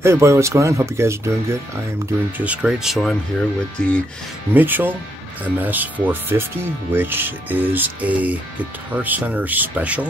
Hey everybody, what's going on? Hope you guys are doing good. I am doing just great. So I'm here with the Mitchell MS450, which is a Guitar Center special.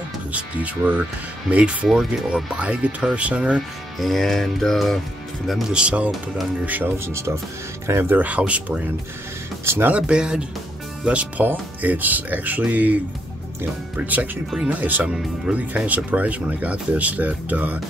These were made for or by Guitar Center, and uh, for them to sell, put on their shelves and stuff, kind of their house brand. It's not a bad Les Paul. It's actually, you know, it's actually pretty nice. I'm really kind of surprised when I got this that. Uh,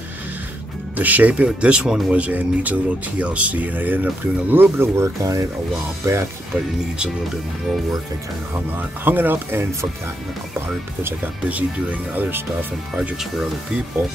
the shape of this one was in needs a little TLC, and I ended up doing a little bit of work on it a while back, but it needs a little bit more work. I kind of hung on, hung it up, and forgotten about it because I got busy doing other stuff and projects for other people.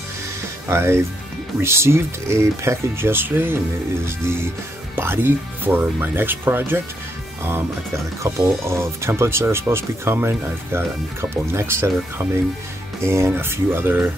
I received a package yesterday, and it is the body for my next project. Um, I've got a couple of templates that are supposed to be coming. I've got a couple necks that are coming, and a few other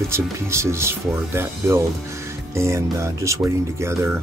bits and pieces for that build and uh, just waiting together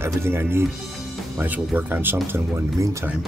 everything I need. Might as well work on something in the meantime.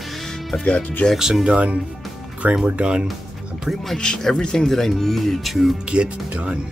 I've got the Jackson done, Kramer done. Pretty much everything that I needed to get done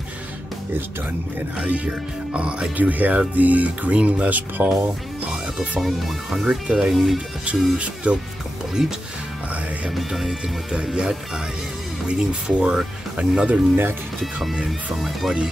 is done and out of here. Uh, I do have the green Les Paul uh, Epiphone 100 that I need to still complete. I haven't done anything with that yet. I am waiting for another neck to come in from my buddy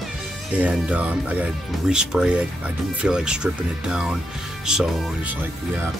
and um, I got to respray it. I didn't feel like stripping it down, so it's like, yeah.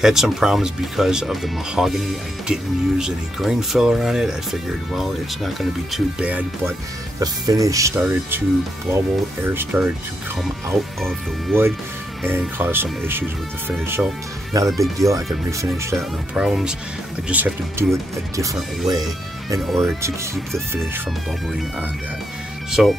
Had some problems because of the mahogany. I didn't use any grain filler on it. I figured, well, it's not going to be too bad, but the finish started to bubble. Air started to come out of the wood and cause some issues with the finish. So not a big deal. I can refinish that, no problems. I just have to do it a different way in order to keep the finish from bubbling on that. So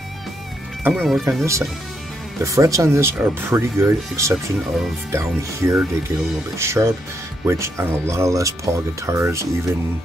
I'm going to work on this thing. The frets on this are pretty good, exception of down here, they get a little bit sharp, which on a lot of Les Paul guitars, even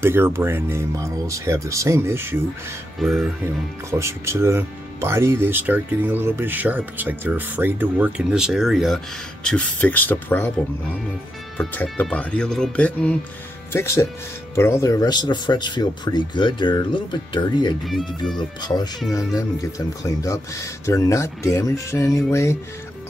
bigger brand name models have the same issue where, you know, closer to the body, they start getting a little bit sharp. It's like they're afraid to work in this area to fix the problem. Well, protect the body a little bit and fix it. But all the rest of the frets feel pretty good. They're a little bit dirty. I do need to do a little polishing on them and get them cleaned up. They're not damaged in any way.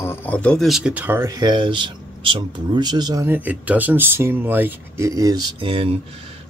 Uh, although this guitar has some bruises on it, it doesn't seem like it is in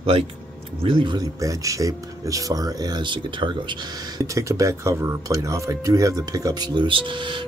like really, really bad shape as far as the guitar goes. I take the back cover plate off. I do have the pickups loose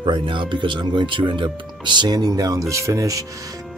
right now because I'm going to end up sanding down this finish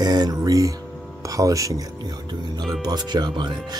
and re polishing it, you know, doing another buff job on it.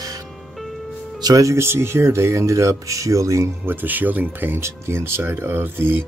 So as you can see here, they ended up shielding with the shielding paint the inside of the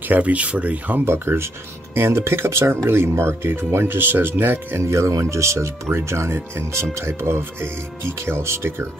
cavities for the humbuckers. And the pickups aren't really marked. One just says neck and the other one just says bridge on it and some type of a decal sticker.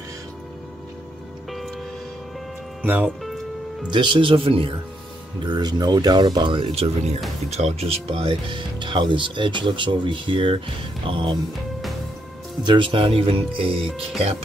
Now, this is a veneer. There is no doubt about it. It's a veneer. You can tell just by how this edge looks over here. Um, there's not even a cap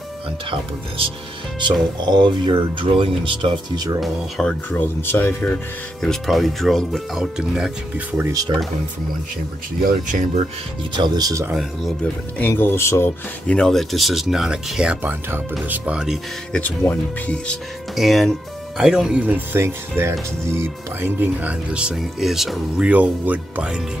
on top of this. So all of your drilling and stuff, these are all hard drilled inside here. It was probably drilled without the neck before they start going from one chamber to the other chamber. You can tell this is on a little bit of an angle, so you know that this is not a cap on top of this body. It's one piece. And I don't even think that the binding on this thing is a real wood binding.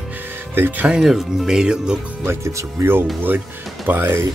They've kind of made it look like it's real wood by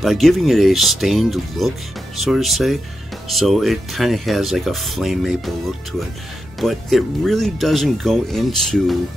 by giving it a stained look, so to say. So it kind of has like a flame maple look to it, but it really doesn't go into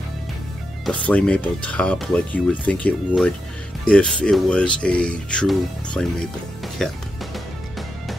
the flame maple top like you would think it would if it was a true flame maple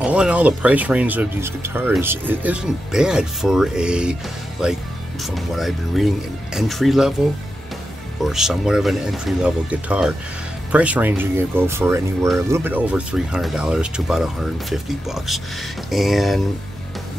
all in all, the price range of these guitars it isn't bad for a, like, from what I've been reading, an entry level or somewhat of an entry level guitar. Price range you can go for anywhere a little bit over $300 to about 150 bucks. And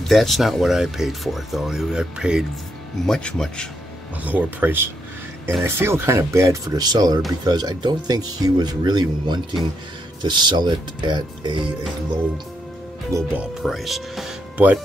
that's not what I paid for it, though. I paid much, much a lower price. And I feel kind of bad for the seller because I don't think he was really wanting to sell it at a, a low lowball price. But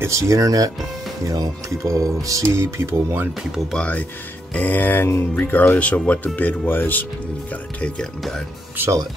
it's the internet, you know, people see, people want, people buy, and regardless of what the bid was, you gotta take it and gotta sell it.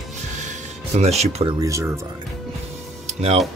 Unless you put a reserve on it. Now,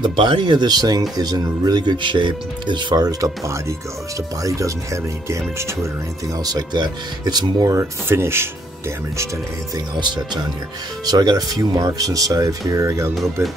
the body of this thing is in really good shape as far as the body goes. The body doesn't have any damage to it or anything else like that. It's more finish damage than anything else that's on here. So I got a few marks inside of here. I got a little bit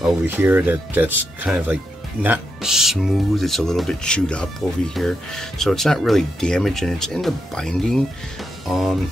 over here that that's kind of like not smooth. It's a little bit chewed up over here. So it's not really damaged and it's in the binding. Um,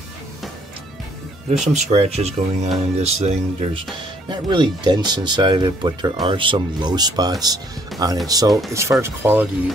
there's some scratches going on in this thing. There's not really dense inside of it, but there are some low spots on it. So as far as quality,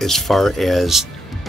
as far as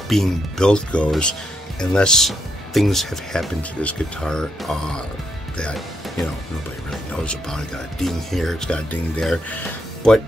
being built goes, unless things have happened to this guitar uh, that you know nobody really knows about. It got a ding here, it's got a ding there, but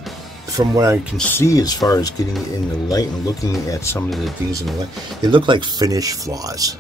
from what I can see, as far as getting in the light and looking at some of the things in the light, they look like finish flaws.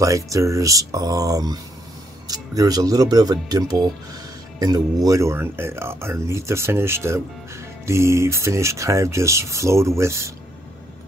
Like there's um, there's a little bit of a dimple in the wood or uh, underneath the finish that the finish kind of just flowed with,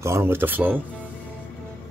gone with the flow,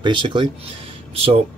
basically. So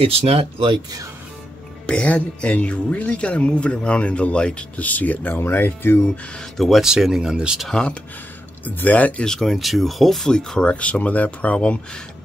it's not like bad and you really got to move it around in the light to see it. Now when I do the wet sanding on this top, that is going to hopefully correct some of that problem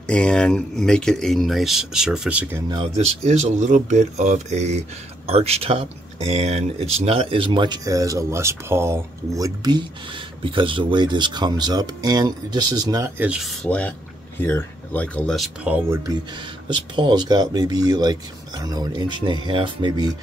and make it a nice surface again. Now this is a little bit of a arch top and it's not as much as a Les Paul would be because the way this comes up and this is not as flat here like a Les Paul would be. Les Paul's got maybe like, I don't know, an inch and a half, maybe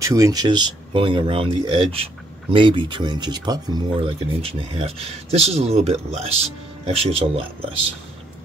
two inches going around the edge, maybe two inches, probably more like an inch and a half. This is a little bit less. Actually, it's a lot less.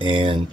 And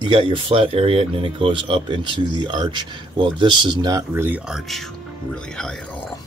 you got your flat area and then it goes up into the arch. Well, this is not really arch really high at all.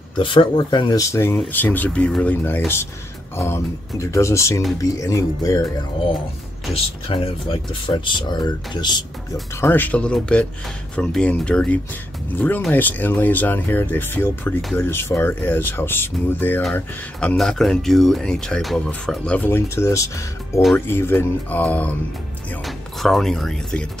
The fretwork on this thing seems to be really nice. Um, there doesn't seem to be any wear at all. Just kind of like the frets are just you know, tarnished a little bit from being dirty. Real nice inlays on here. They feel pretty good as far as how smooth they are. I'm not going to do any type of a fret leveling to this or even um, you know crowning or anything. It,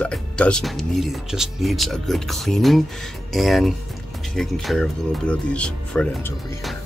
it doesn't need it. It just needs a good cleaning and taking care of a little bit of these fret ends over here.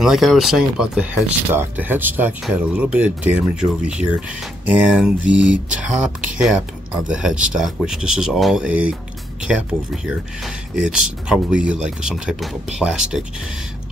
And like I was saying about the headstock, the headstock had a little bit of damage over here, and the top cap of the headstock, which this is all a cap over here, it's probably like some type of a plastic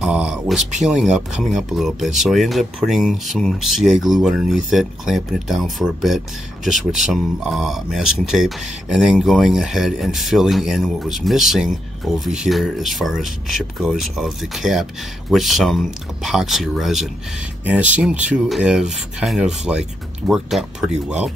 uh, was peeling up, coming up a little bit. So I ended up putting some CA glue underneath it, clamping it down for a bit, just with some uh, masking tape, and then going ahead and filling in what was missing over here as far as the chip goes of the cap with some epoxy resin. And it seemed to have kind of like worked out pretty well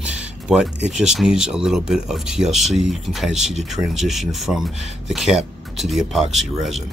but it just needs a little bit of TLC. You can kind of see the transition from the cap to the epoxy resin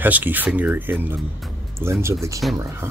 pesky finger in the lens of the camera, huh?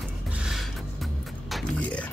Yeah.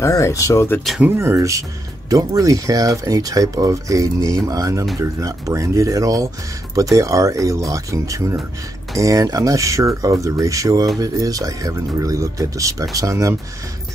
All right, so the tuners don't really have any type of a name on them. They're not branded at all, but they are a locking tuner. And I'm not sure of the ratio of it is. I haven't really looked at the specs on them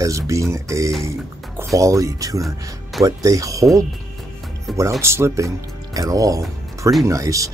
as being a quality tuner, but they hold without slipping at all pretty nice.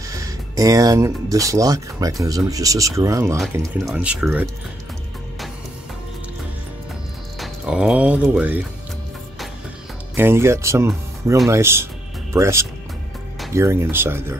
And this lock mechanism is just a screw-on lock and you can unscrew it all the way. And you got some real nice brass gearing inside there,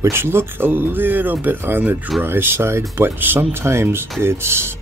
which look a little bit on the dry side, but sometimes it's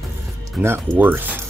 not worth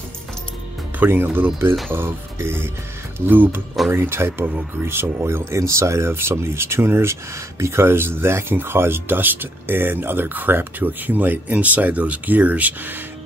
putting a little bit of a lube or any type of or oil inside of some of these tuners because that can cause dust and other crap to accumulate inside those gears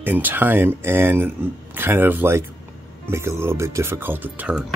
in time and kind of like make it a little bit difficult to turn.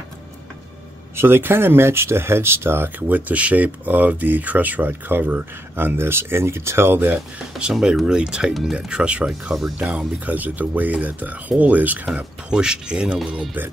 So they kind of match the headstock with the shape of the truss rod cover on this, and you can tell that somebody really tightened that truss rod cover down because of the way that the hole is kind of pushed in a little bit.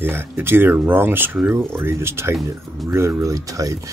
Yeah, it's either a wrong screw or they just tightened it really, really tight.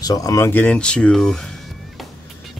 So I'm gonna get into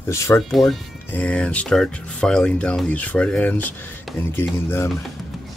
this fretboard and start filing down these fret ends and getting them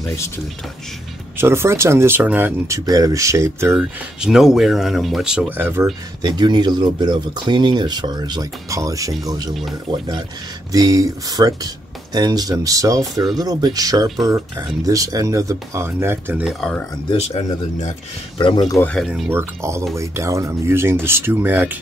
nice to the touch. So the frets on this are not in too bad of a shape. There's no wear on them whatsoever. They do need a little bit of a cleaning as far as like polishing goes or whatnot. The fret ends themselves, they're a little bit sharper on this end of the uh, neck than they are on this end of the neck. But I'm going to go ahead and work all the way down. I'm using the StewMac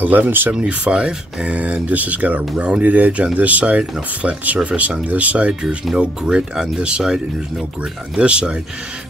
1175 and this has got a rounded edge on this side and a flat surface on this side there's no grit on this side and there's no grit on this side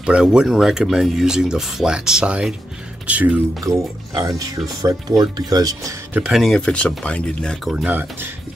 but I wouldn't recommend using the flat side to go onto your fretboard because depending if it's a binded neck or not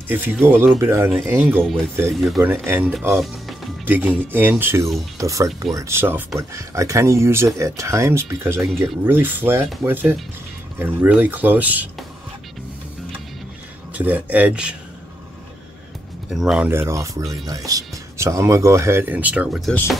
if you go a little bit on an angle with it you're going to end up digging into the fretboard itself but I kind of use it at times because I can get really flat with it and really close to that edge and round that off really nice. So I'm going to go ahead and start with this.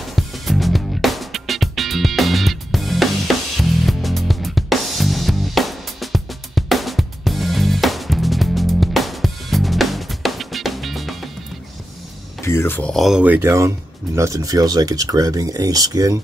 Beautiful, all the way down. Nothing feels like it's grabbing any skin.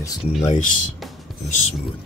It's nice and smooth.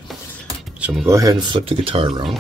So I'm to go ahead and flip the guitar around.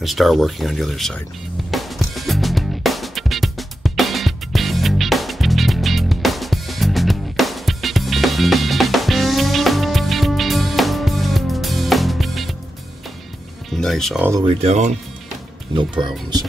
and start working on the other side. All the way down, no problems.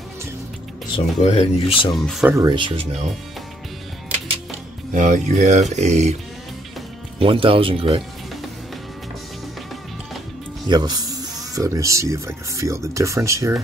So I'm going to go ahead and use some fret erasers now. Now you have a 1000 grit. You have a let me see if I can feel the difference here.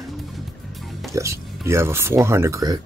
Yes, you have a 400 grit,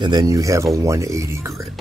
and then you have a 180 grit.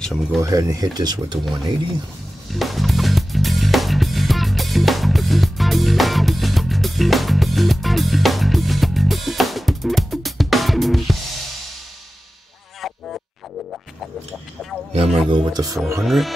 So I'm gonna go ahead and hit this with the 180. The 400.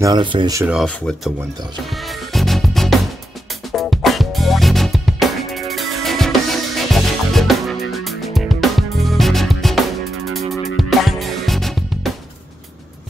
Now to finish it off with the 1000.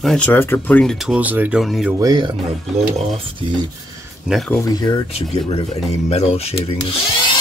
Alright, so after putting the tools that I don't need away, I'm going to blow off the neck over here to get rid of any metal shavings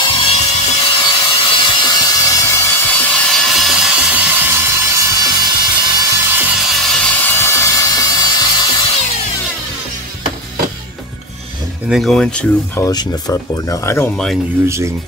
and then go into polishing the fretboard. Now, I don't mind using,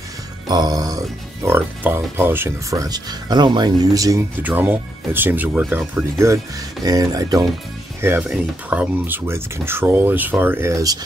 uh, or polishing the frets. I don't mind using the Dremel. It seems to work out pretty good, and I don't have any problems with control as far as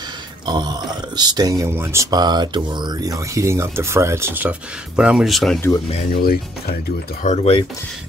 uh, staying in one spot or you know heating up the frets and stuff. But I'm just going to do it manually, kind of do it the hard way,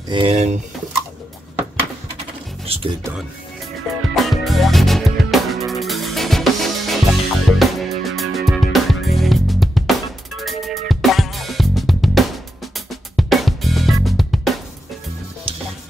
and just get it done.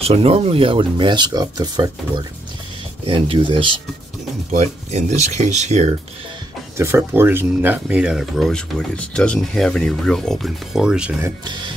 So normally I would mask up the fretboard and do this, but in this case here, the fretboard is not made out of rosewood. It doesn't have any real open pores in it.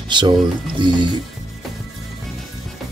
So the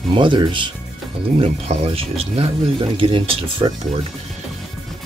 Mothers aluminum polish is not really going to get into the fretboard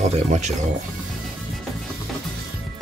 all that much at all.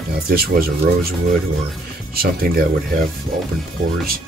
Now if this was a rosewood or something that would have open pores,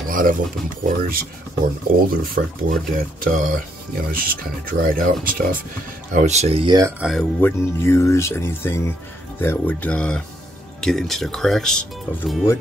a lot of open pores, or an older fretboard that uh, you know is just kind of dried out and stuff, I would say yeah, I wouldn't use anything that would uh, get into the cracks of the wood.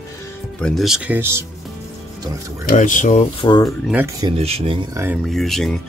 But in this case, don't have to worry. All right, so for neck conditioning, I am using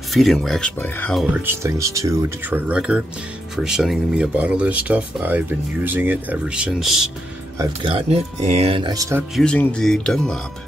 Feed-N-Wax by Howard's. Thanks to Detroit Wrecker for sending me a bottle of this stuff. I've been using it ever since I've gotten it, and I stopped using the Dunlop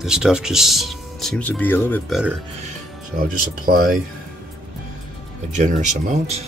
this stuff just seems to be a little bit better. So I'll just apply a generous amount.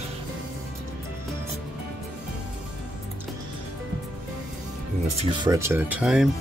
a few frets at a time.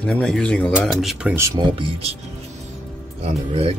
And I'm not using a lot, I'm just putting small beads on the rag.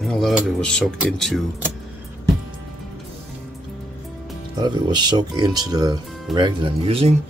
And a lot of it was soaked into a lot of it will soak into the rag that I'm using.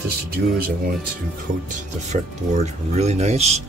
This to do is I want to coat the fretboard really nice.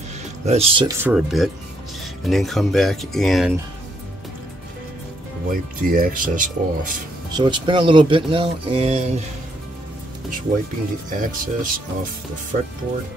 Let it sit for a bit and then come back and wipe the excess off. So it's been a little bit now and just wiping the excess off the fretboard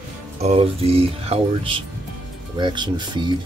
of the Howard's wax and feed.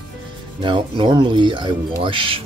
Now normally I wash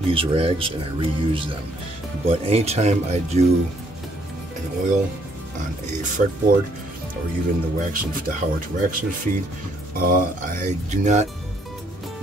these rags and I reuse them but anytime I do an oil fretboard or even the wax and the Howard's wax and feed uh, I do not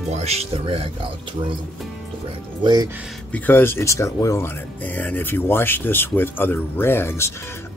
wash the rag. I'll throw the, the rag away because it's got oil on it. And if you wash this with other rags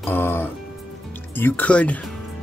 uh, you could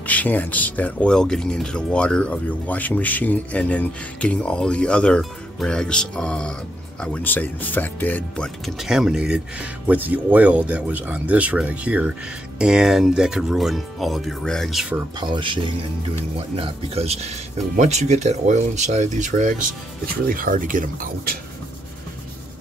chance that oil getting into the water of your washing machine and then getting all the other rags uh, I wouldn't say infected, but contaminated with the oil that was on this rag here. And that could ruin all of your rags for polishing and doing whatnot because once you get that oil inside these rags, it's really hard to get them out.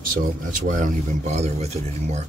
So that's why I don't even bother with it anymore.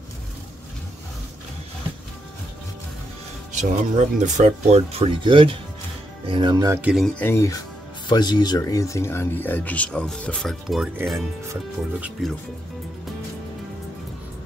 So I'm rubbing the fretboard pretty good and I'm not getting any fuzzies or anything on the edges of the fretboard and fretboard looks beautiful.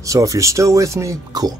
So if you're still with me, cool.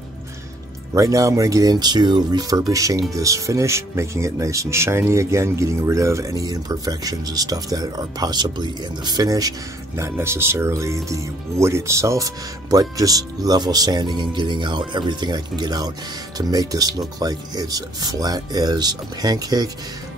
Right now I'm going to get into refurbishing this finish, making it nice and shiny again, getting rid of any imperfections and stuff that are possibly in the finish, not necessarily the wood itself, but just level sanding and getting out everything I can get out to make this look like it's flat as a pancake,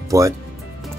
but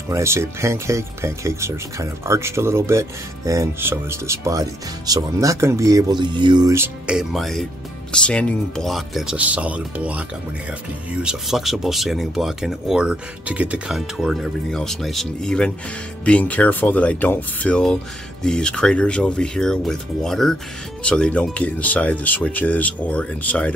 when I say pancake, pancakes are kind of arched a little bit, and so is this body. So I'm not going to be able to use a, my sanding block that's a solid block, I'm going to have to use a flexible sanding block in order to get the contour and everything else nice and even. Being careful that I don't fill these craters over here with water so they don't get inside the switches or inside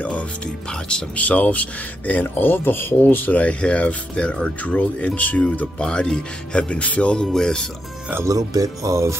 of the pots themselves. And all of the holes that I have that are drilled into the body have been filled with a little bit of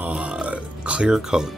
uh, clear coat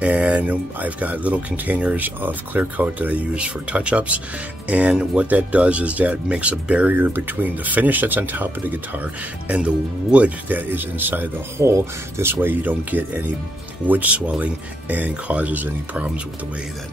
and I've got little containers of clear coat that I use for touch-ups. And what that does is that makes a barrier between the finish that's on top of the guitar and the wood that is inside the hole. This way you don't get any wood swelling and causes any problems with the way that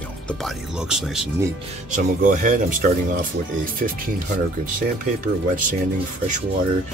you know the body looks nice and neat. So I'm gonna go ahead I'm starting off with a 1500 grit sandpaper wet sanding fresh water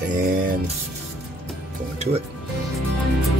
and going to it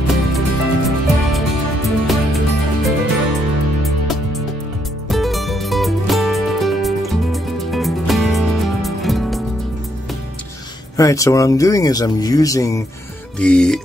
Alright, so what I'm doing is I'm using the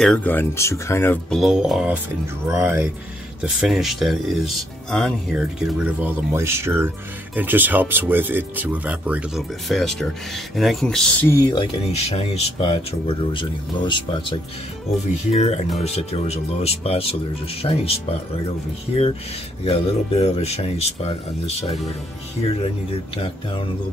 air gun to kind of blow off and dry the finish that is on here to get rid of all the moisture. It just helps with it to evaporate a little bit faster. And I can see like any shiny spots or where there was any low spots. Like over here, I noticed that there was a low spot, so there's a shiny spot right over here. I got a little bit of a shiny spot on this side right over here that I need to knock down a little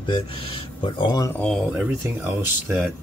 bit. But all in all, everything else that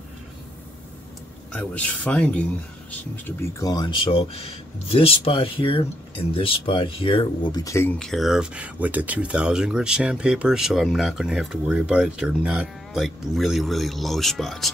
I was finding seems to be gone. So this spot here and this spot here will be taken care of with the 2000 grit sandpaper. So I'm not going to have to worry about it. They're not like really, really low spots.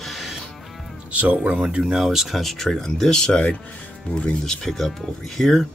So what I'm going to do now is concentrate on this side, moving this pickup over here.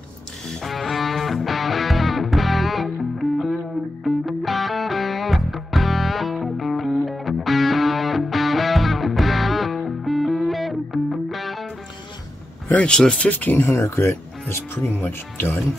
All right, so the 1500 grit is pretty much done.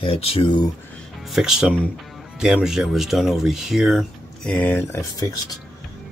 Had to fix some damage that was done over here, and I fixed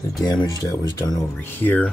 the damage that was done over here.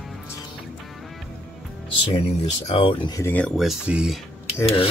Sanding this out and hitting it with the air.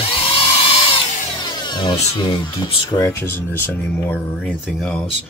I don't see any deep scratches in this anymore or anything else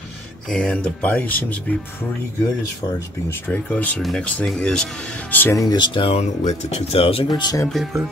and the body seems to be pretty good as far as being straight goes. So the next thing is sanding this down with the 2000 grit sandpaper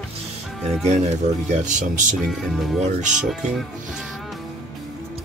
And again, I've already got some sitting in the water soaking.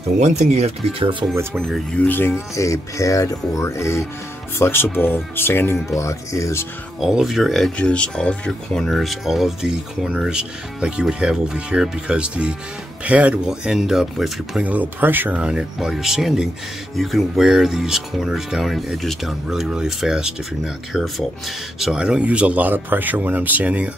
The one thing you have to be careful with when you're using a pad or a flexible sanding block is all of your edges, all of your corners, all of the corners like you would have over here because the pad will end up, if you're putting a little pressure on it while you're sanding, you can wear these corners down and edges down really, really fast if you're not careful. So I don't use a lot of pressure when I'm sanding.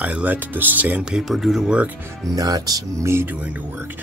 I let the sandpaper do the work, not me doing the work.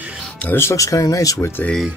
Now this looks kind of nice with a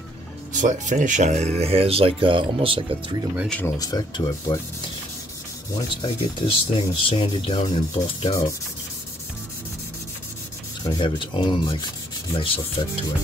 flat finish on it. It has like a, almost like a three-dimensional effect to it, but once I get this thing sanded down and buffed out, it's going to have its own like nice effect to it.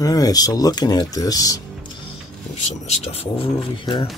Alright, so looking at this, move some of the stuff over over here.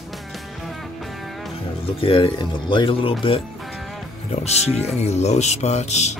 Look at it in the light a little bit. I don't see any low spots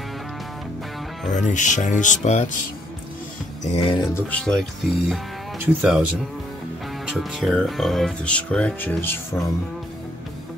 or any shiny spots. And it looks like the 2000 took care of the scratches from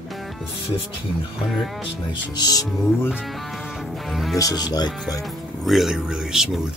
the 1500. It's nice and smooth. Mean, this is like like really really smooth.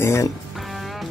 And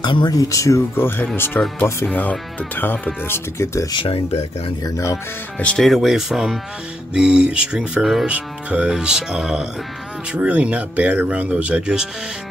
I'm ready to go ahead and start buffing out the top of this to get that shine back on here. Now, I stayed away from the string ferrules because uh, it's really not bad around those edges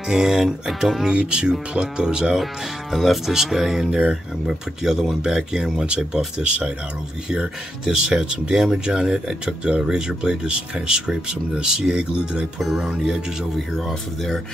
and I don't need to pluck those out. I left this guy in there. I'm going to put the other one back in once I buff this side out over here. This had some damage on it. I took the razor blade, just kind of scraped some of the CA glue that I put around the edges over here off of there.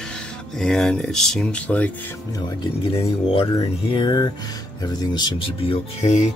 And it seems like, you know, I didn't get any water in here. Everything seems to be okay.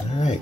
All right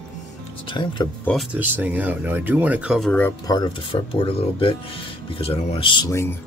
it's time to buff this thing out. Now I do want to cover up part of the fretboard a little bit because I don't want to sling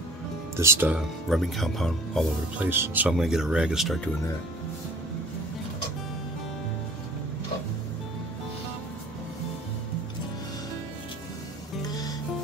this uh, rubbing compound all over the place. So I'm going to get a rag and start doing that.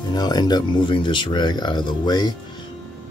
And I'll end up moving this rag out of the way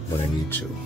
when I need to.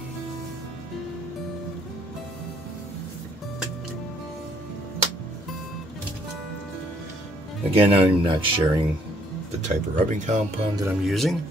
Again, I'm not sharing the type of rubbing compound that I'm using.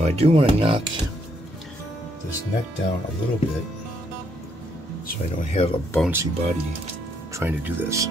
Now I do want to knock this neck down a little bit so I don't have a bouncy body trying to do this.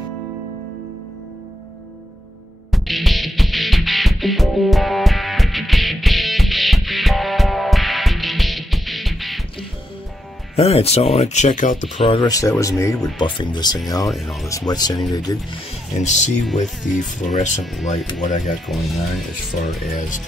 Alright, so I want to check out the progress that was made with buffing this thing out and all this wet sanding they did and see with the fluorescent light what I got going on as far as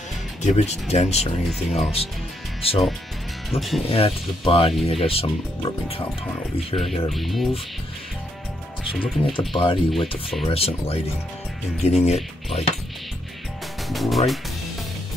divots, dents, or anything else. So looking at the body, I got some rubbing compound over here I got to remove. So looking at the body with the fluorescent lighting and getting it like right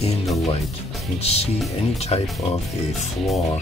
in the light, you can see any type of a flaw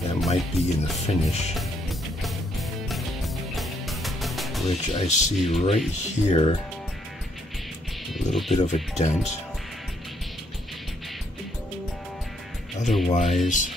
that might be in the finish which I see right here a little bit of a dent otherwise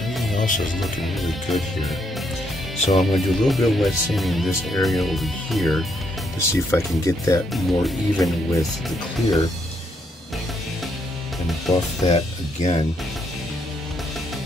everything else is looking really good here so I'm going to do a little bit of wet sanding in this area over here to see if I can get that more even with the clear and buff that again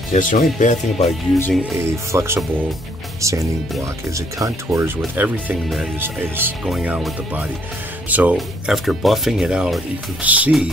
Yes, the only bad thing about using a flexible sanding block is it contours with everything that is, is going on with the body. So after buffing it out, you can see,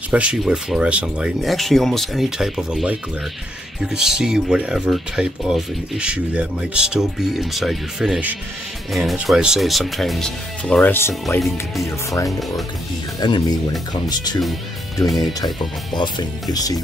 especially with fluorescent light, and actually almost any type of a light glare, you can see whatever type of an issue that might still be inside your finish. And that's why I say sometimes fluorescent lighting could be your friend or it could be your enemy when it comes to doing any type of a buffing. You can see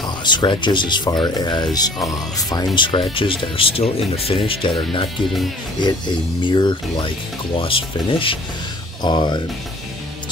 uh, scratches as far as uh, fine scratches that are still in the finish that are not giving it a mirror-like gloss finish. Uh,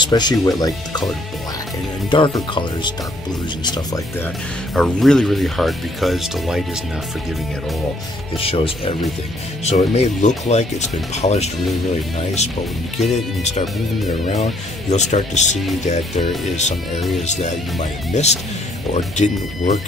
especially with like the color black and, and, darker colors, dark blues and stuff like that, are really, really hard because the light is not forgiving at all. It shows everything. So it may look like it's been polished really, really nice, but when you get it and you start moving it around, you'll start to see that there is some areas that you might have missed or didn't work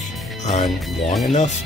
on long enough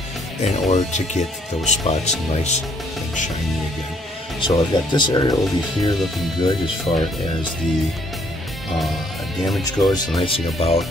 in order to get those spots nice and shiny again. So I've got this area over here looking good as far as the uh, damage goes. The nice thing about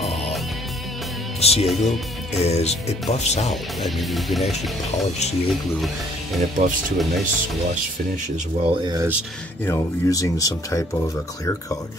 um, CA glue is it buffs out. I mean, you can actually polish CA glue and it buffs to a nice gloss finish as well as, you know, using some type of a clear coat.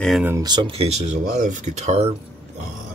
And in some cases, a lot of guitar uh,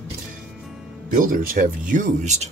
builders have used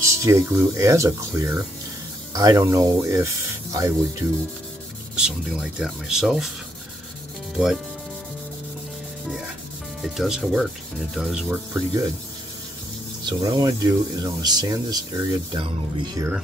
CA glue as a clear I don't know if I would do something like that myself, but yeah, it does work, and it does work pretty good. So what I want to do is I want to sand this area down over here.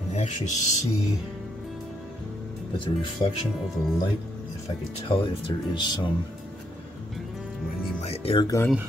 And actually see with the reflection of the light, if I could tell if there is some, I need my air gun.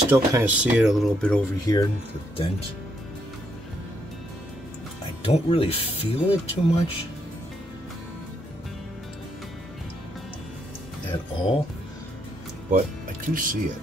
Still kind of see it a little bit over here, the dent. I don't really feel it too much at all, but I do see it.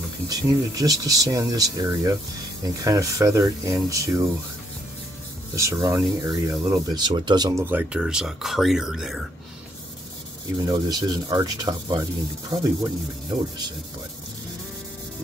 To continue to just to sand this area and kind of feather it into the surrounding area a little bit so it doesn't look like there's a crater there even though this is an arch top body and you probably wouldn't even notice it, but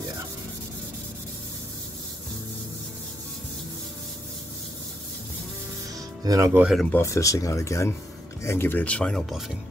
yeah. And then I'll go ahead and buff this thing out again and give it its final buffing.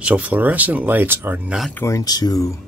So fluorescent lights are not going to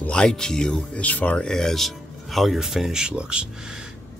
lie to you as far as how your finish looks.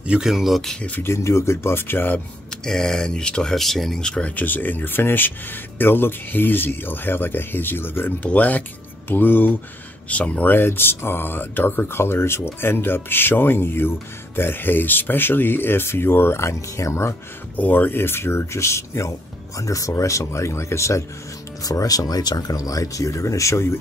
You can look, if you didn't do a good buff job, and you still have sanding scratches in your finish, it'll look hazy. It'll have like a hazy look. And black, blue, some reds, uh, darker colors will end up showing you that haze, especially if you're on camera or if you're just, you know, under fluorescent lighting. Like I said, the fluorescent lights aren't going to lie to you. They're going to show you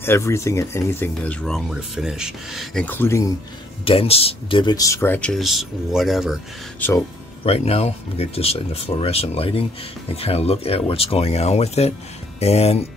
everything and anything that is wrong with a finish, including dents, divots, scratches, whatever. So right now. We get this in the fluorescent lighting and kind of look at what's going on with it. And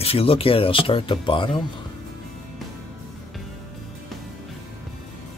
if you look at it, I'll start at the bottom.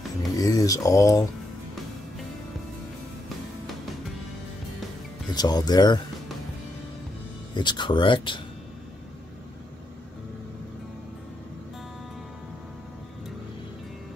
I mean, it is all, it's all there. It's correct.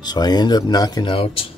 So I end up knocking out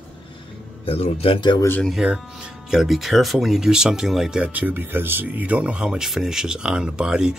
that little dent that was in here. You got to be careful when you do something like that too, because you don't know how much finish is on the body.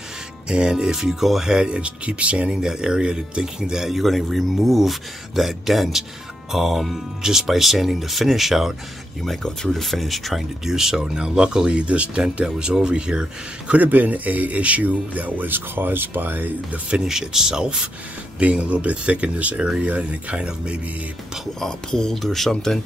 And if you go ahead and keep sanding that area thinking that you're going to remove that dent, um, just by sanding the finish out, you might go through the finish trying to do so. Now, luckily, this dent that was over here could have been a issue that was caused by the finish itself being a little bit thick in this area and it kind of maybe uh, pulled or something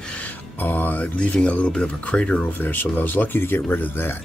uh, leaving a little bit of a crater over there. So I was lucky to get rid of that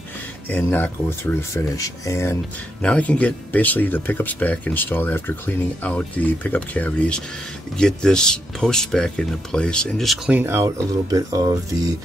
and not go through the finish. And now I can get basically the pickups back installed after cleaning out the pickup cavities, get this post back into place, and just clean out a little bit of the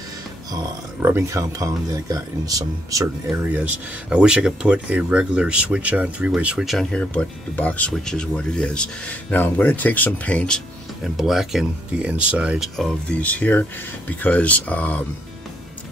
uh, rubbing compound that got in some certain areas. I wish I could put a regular switch on, three-way switch on here, but the box switch is what it is. Now I'm going to take some paint and blacken the insides of these here because um,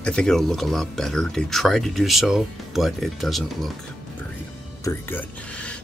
I think it'll look a lot better. They tried to do so, but it doesn't look very, very good.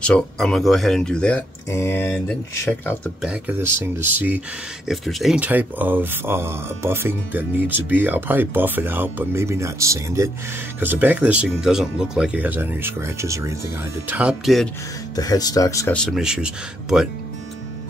So I'm to go ahead and do that and then check out the back of this thing to see if there's any type of uh, buffing that needs to be. I'll probably buff it out, but maybe not sand it because the back of this thing doesn't look like it has any scratches or anything on it. The top did, the headstock's got some issues, but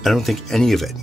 I don't think any of it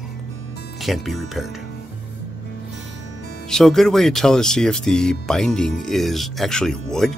can't be repaired. So a good way to tell to see if the binding is actually wood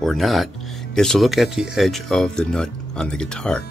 or not is to look at the edge of the nut on the guitar.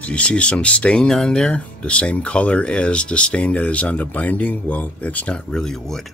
If you see some stain on there? The same color as the stain that is on the binding? Well, it's not really wood.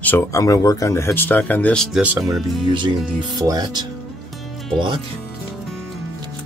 So I'm going to work on the headstock on this. This I'm going to be using the flat block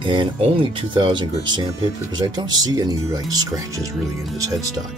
and only 2000 grit sandpaper because I don't see any like scratches really in this headstock.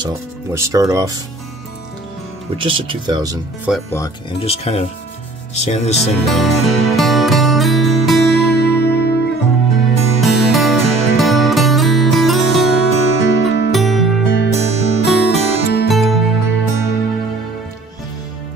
So to start off with just a 2000 flat block and just kind of sand this thing down.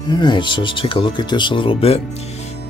Alright, so let's take a look at this a little bit.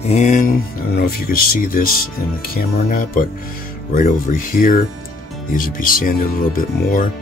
And I don't know if you can see this in the camera or not, but right over here these would be sanded a little bit more.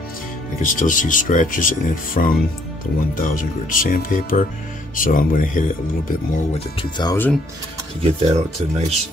I can still see scratches in it from the 1000 grit sandpaper. So I'm going to hit it a little bit more with the 2000 to get that out to nice,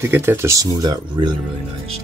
to get that to smooth out really, really nice.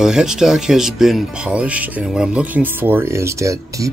So the headstock has been polished and what I'm looking for is that deep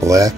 black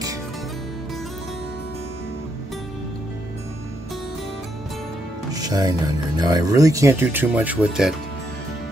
shine on there. Now I really can't do too much with that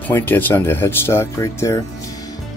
point that's on the headstock right there.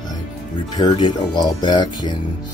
I repaired it a while back and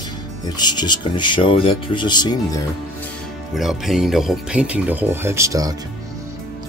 it's just going to show that there's a seam there without painting the whole painting the whole headstock.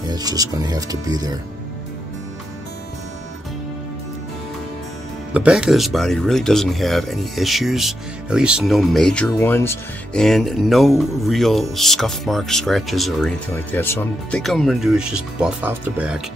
Yeah, it's just going to have to be there. The back of this body really doesn't have any issues, at least no major ones, and no real scuff marks, scratches, or anything like that. So I think I'm going to do is just buff out the back,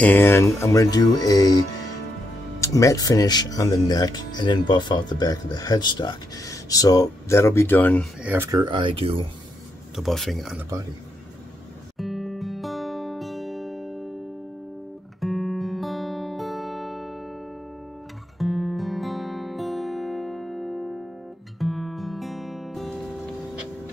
and I'm going to do a matte finish on the neck, and then buff out the back of the headstock. So that'll be done after I do the buffing on the body.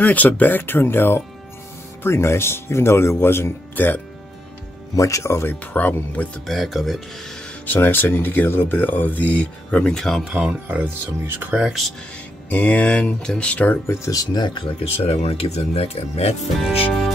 Alright, so back turned out pretty nice, even though there wasn't that much of a problem with the back of it. So next I need to get a little bit of the rubbing compound out of some of these cracks and then start with this neck. Like I said, I want to give the neck a matte finish.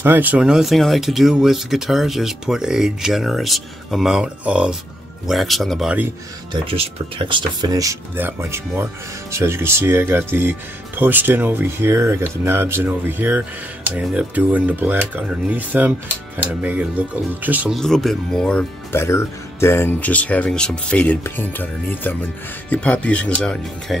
Alright, so another thing I like to do with guitars is put a generous amount of wax on the body that just protects the finish that much more. So as you can see, I got the post in over here, I got the knobs in over here. I end up doing the black underneath them, kind of make it look just a little bit more better than just having some faded paint underneath them. And you pop these things out and you can kind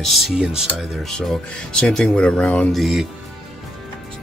of see inside there. So same thing with around the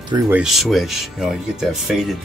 three-way switch, you know, you get that faded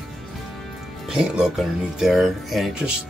paint look underneath there, and it just,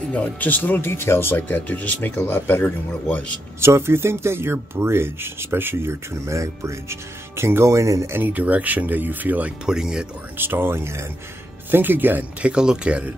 you know, just little details like that to just make it a lot better than what it was. So if you think that your bridge, especially your Tune-o-matic bridge, can go in in any direction that you feel like putting it or installing it in, think again, take a look at it,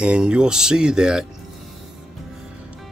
and you'll see that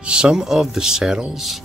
some of the saddles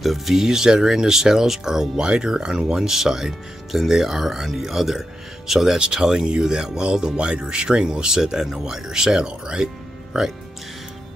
the V's that are in the saddles are wider on one side than they are on the other. So that's telling you that, well, the wider string will sit in a wider saddle, right? Right.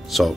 So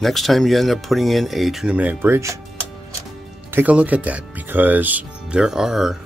next time you end up putting in a Tune-o-matic bridge, take a look at that because there are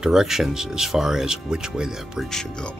directions as far as which way that bridge should go.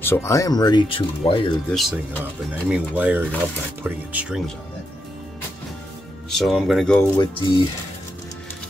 So I am ready to wire this thing up, and I mean wire it up by putting its strings on. So I'm going to go with the,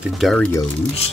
the D'Addarios.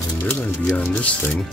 And they're going to be on this thing.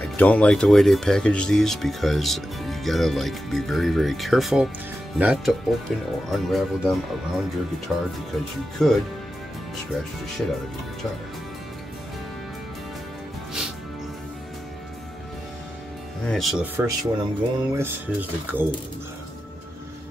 I don't like the way they package these because you gotta like be very very careful not to open or unravel them around your guitar because you could scratch the shit out of your guitar. Alright, so the first one I'm going with is the gold.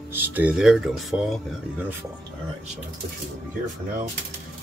Stay there, don't fall. Yeah, you're gonna fall. Alright, so I'll put you over here for now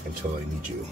until I need you.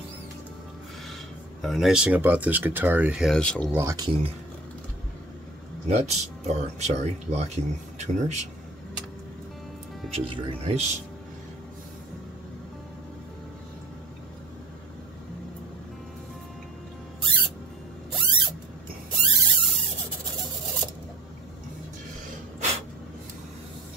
Now, the nice thing about this guitar, it has locking nuts, or sorry, locking tuners, which is very nice.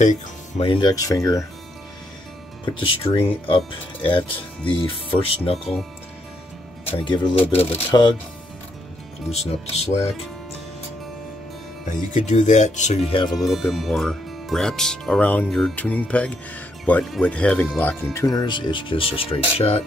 Take my index finger, put the string up at the first knuckle, kind of give it a little bit of a tug, loosen up the slack. Now you could do that so you have a little bit more wraps around your tuning peg, but with having locking tuners, it's just a straight shot.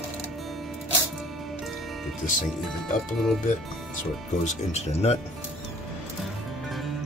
Get this thing even up a little bit so it goes into the nut.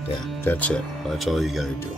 Yeah, that's it. That's all you got to do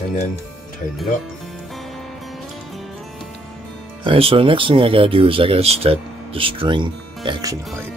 and then tighten it up. Alright, so the next thing I gotta do is I gotta set the string action height.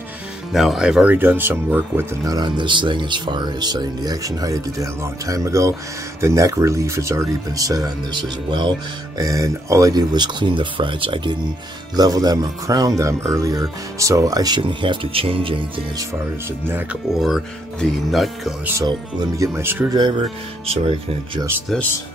Now, I've already done some work with the nut on this thing as far as setting the action height. I did that a long time ago. The neck relief has already been set on this as well. And all I did was clean the frets. I didn't level them or crown them earlier, so I shouldn't have to change anything as far as the neck or the nut goes. So let me get my screwdriver so I can adjust this.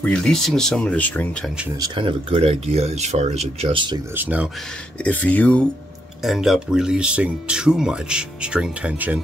Releasing some of the string tension is kind of a good idea as far as adjusting this. Now, if you end up releasing too much string tension,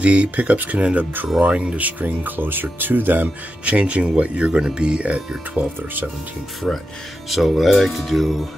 the pickups can end up drawing the string closer to them, changing what you're going to be at your 12th or 17th fret. So what I like to do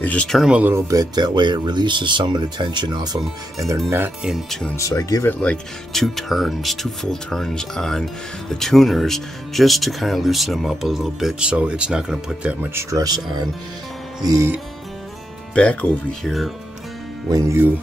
is just turn them a little bit. That way it releases some of the tension off them and they're not in tune. So I give it like two turns, two full turns on the tuners just to kind of loosen them up a little bit so it's not going to put that much stress on the back over here when you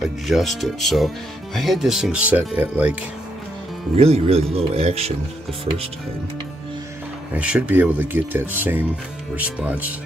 adjust it. So I had this thing set at like really, really low action the first time. I should be able to get that same response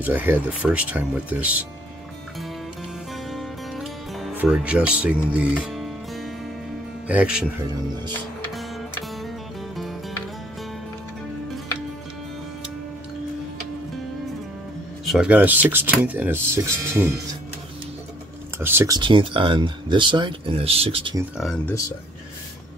as I had the first time with this for adjusting the action height on this. So I've got a 16th and a 16th. A 16th on this side and a 16th on this side.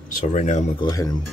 So right now I'm going to go ahead and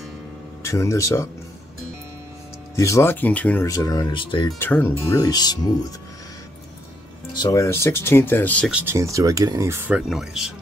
tune this up. These locking tuners that are on this, they turn really smooth. So at a 16th and a 16th, do I get any fret noise?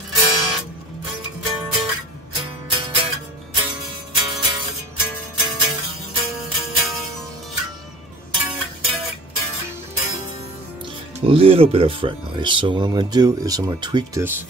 A little bit of fret noise. So what I'm going to do is I'm going to tweak this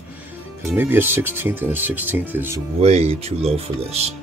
because maybe a 16th and a 16th is way too low for this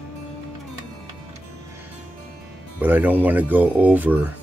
but I don't want to go over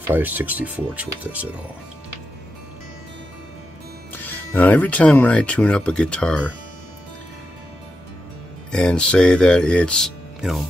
5 64ths with this at all. Now every time when I tune up a guitar and say that it's, you know,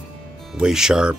way sharp,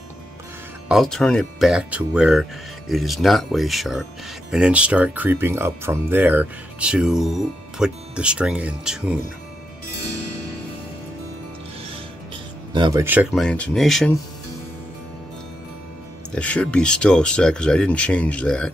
I'll turn it back to where it is not way sharp and then start creeping up from there to put the string in tune. Now if I check my intonation, it should be still set because I didn't change that.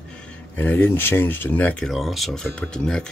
And I didn't change the neck at all. So if I put the neck...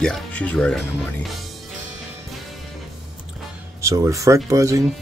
Yeah, she's right on the money. So with fret buzzing,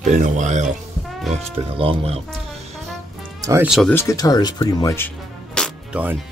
It's been a while. Well, it's been a long while. All right, so this guitar is pretty much done.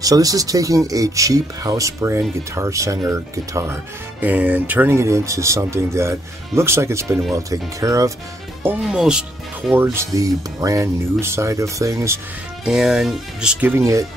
So this is taking a cheap house brand Guitar Center guitar and turning it into something that looks like it's been well taken care of, almost towards the brand new side of things, and just giving it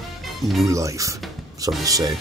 new life, so to say.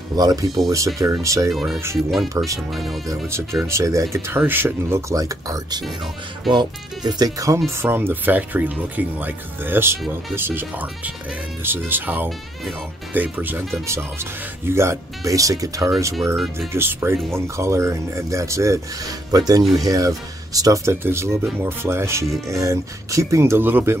A lot of people would sit there and say, or actually one person I know that would sit there and say that guitars shouldn't look like art, you know. Well, if they come from the factory looking like this, well, this is art, and this is how, you know, they present themselves. You got basic guitars where they're just sprayed one color and, and that's it. But then you have stuff that is a little bit more flashy and keeping the little bit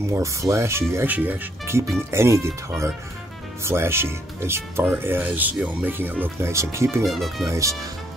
more flashy, actually, actually keeping any guitar flashy as far as you know making it look nice and keeping it look nice.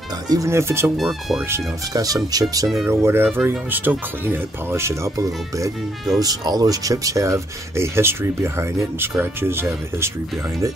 Uh, even if it's a workhorse you know if it's got some chips in it or whatever you know still clean it polish it up a little bit and those all those chips have a history behind it and scratches have a history behind it.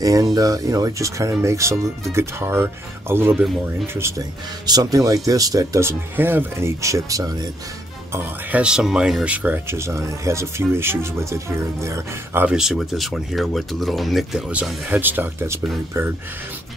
And uh, you know it just kind of makes a, the guitar a little bit more interesting. Something like this that doesn't have any chips on it uh, has some minor scratches on it, has a few issues with it here and there. Obviously, with this one here, with the little nick that was on the headstock that's been repaired,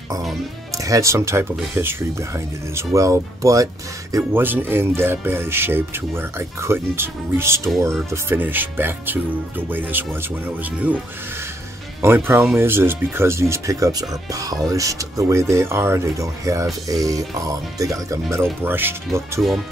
um, had some type of a history behind it as well, but it wasn't in that bad a shape to where I couldn't restore the finish back to the way this was when it was new. Only problem is, is because these pickups are polished the way they are, they don't have a, um, they got like a metal brushed look to them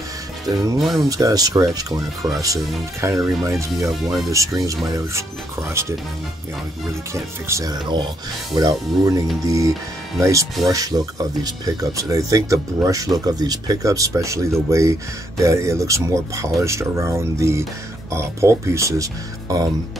and one of them's got a scratch going across it, and it kind of reminds me of one of the strings might have crossed it, and you know, you really can't fix that at all without ruining the nice brush look of these pickups. And I think the brush look of these pickups, especially the way that it looks more polished around the uh, pole pieces, um,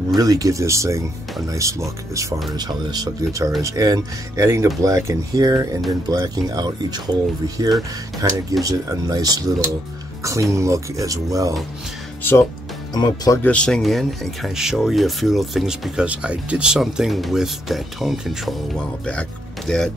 really give this thing a nice look as far as how this the guitar is. And adding the black in here and then blacking out each hole over here kind of gives it a nice little clean look as well. So I'm to plug this thing in and kind of show you a few little things because I did something with that tone control a while back that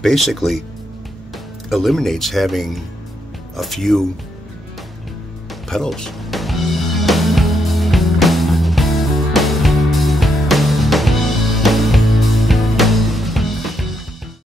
basically eliminates having a few pedals